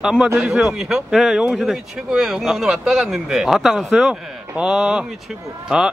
한마디 해주세요. 영웅이요? 예, 영웅 시대. 영웅이 최고예요. 영웅 오늘 왔다 갔는데. 왔다 갔어요? 네. 아, 영웅이 최고. 아,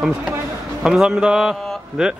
감사, 감사합니다. 네.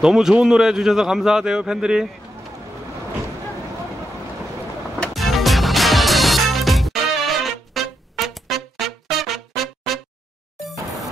너무 좋은 노래 해주셔서 감사하대요, 팬들이.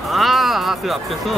아, 그 앞에서.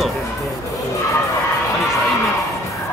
아니, 사인을.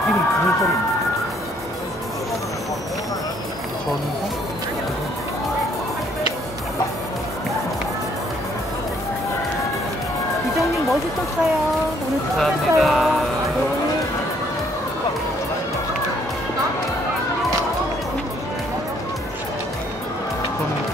이름 무슨 소리입니다. 전성? 이정님 멋있었어요. 오늘 감사합니다. 수고했어요.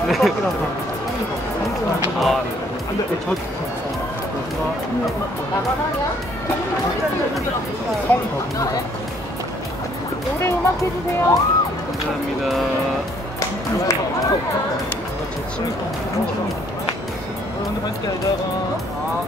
네. 수박이라서 아, 안돼 저 성덕입니다. 노래 음악 해주세요. 감사합니다. 맛있게. 아.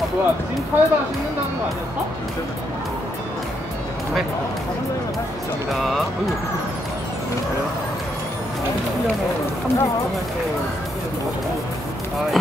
아, 뭐야. 지금 차에다가 씻는다는 거 아니었어? 네. 감사합니다. 안녕하세요. 1년에 30 보낼 때 아, 예.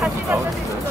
받은 거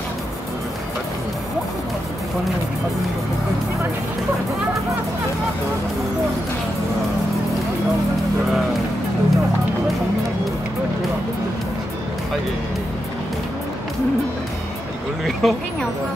없어.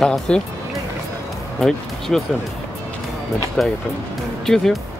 나갔어요? 아이, 찍었어요. 멘트 따야겠다. 찍으세요.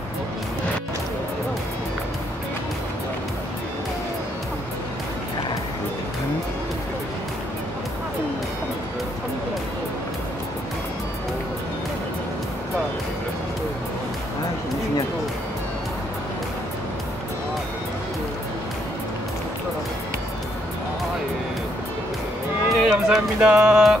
아, 예. 예, 감사합니다.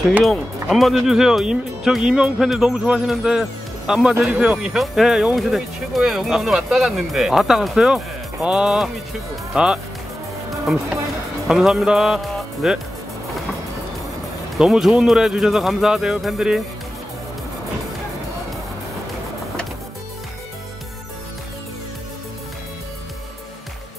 재기 형, 한마디 해주세요. 임, 저기 이명 팬들 너무 좋아하시는데, 한마디 해주세요. 영웅이요? 예, 영웅 시대. 영웅이 최고예요. 영웅 오늘 왔다 갔는데. 왔다 갔어요? 네. 아, 영웅이 최고. 아, 감, 감사합니다. 네. 너무 좋은 노래 해주셔서 감사하대요, 팬들이.